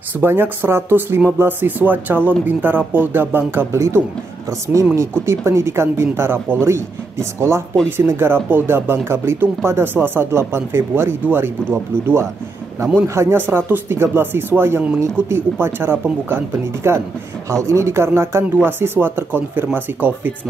Sebanyak 115 siswa calon Bintara Polda Bangka Belitung resmi mengikuti pendidikan Bintara Polri di Sekolah Polisi Negara Polda Bangka Belitung pada Selasa 8 Februari 2022. Namun hanya 113 siswa yang mengikuti upacara pembukaan pendidikan. Hal ini dikarenakan dua siswa terkonfirmasi COVID-19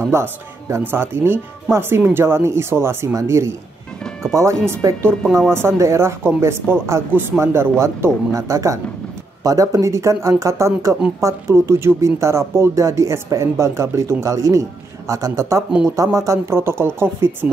dan saat ini masih menjalani isolasi mandiri. Kepala Inspektur Pengawasan Daerah Kombespol Agus Mandarwanto mengatakan, pada pendidikan angkatan ke-47 Bintara Polda di SPN Bangka Belitung kali ini akan tetap mengutamakan protokol COVID-19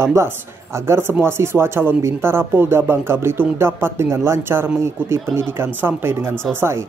agar semua siswa calon Bintara Polda Bangka Belitung dapat dengan lancar mengikuti pendidikan sampai dengan selesai.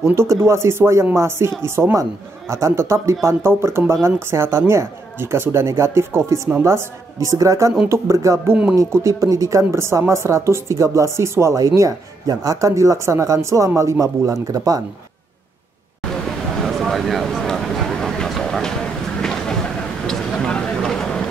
Untuk kedua siswa yang masih isoman, akan tetap dipantau perkembangan kesehatannya jika sudah negatif COVID-19, disegerakan untuk bergabung mengikuti pendidikan bersama 113 siswa lainnya yang akan dilaksanakan selama lima bulan ke depan. Sebanyak 115 orang.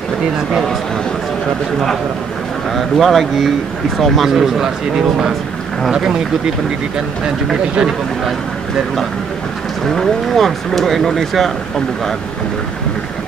Jadi nanti 115 orang. Uh, dua lagi isoman dulu. Isolasi di rumah. Tapi mengikuti pendidikan eh, Jumlah di pembukaan dari rumah. Semua seluruh Indonesia pembukaan.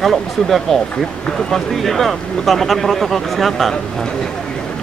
Kalau sudah COVID itu pasti kita utamakan protokol kesehatan.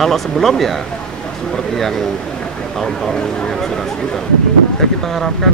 Kalau sebelum ya seperti yang tahun-tahun yang sudah sudah. Ya kita harapkan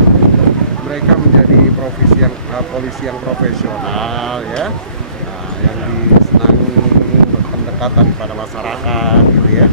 mereka menjadi profesi yang uh, polisi yang profesional ya, nah, yang disenangi pendekatan pada masyarakat gitu ya.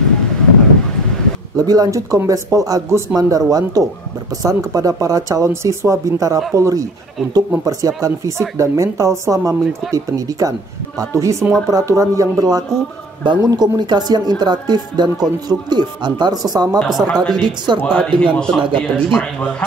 Lebih lanjut, Kombes Pol Agus Mandarwanto berpesan kepada para calon siswa Bintara Polri untuk mempersiapkan fisik dan mental selama mengikuti pendidikan. Patuhi semua peraturan yang berlaku, bangun komunikasi yang interaktif dan konstruktif antar sesama peserta didik serta dengan tenaga pendidik,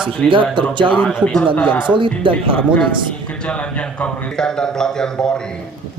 sehingga terjalin hubungan yang solid dan harmonis.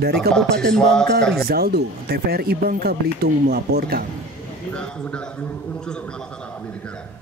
Dari Kabupaten Bangka, Rizaldo, TVRI Bangka Belitung melaporkan sudah sudah seluruh unsur pelaksana pendidikan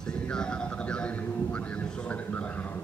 sehingga akan terjadi hubungan yang solid dan harmonis.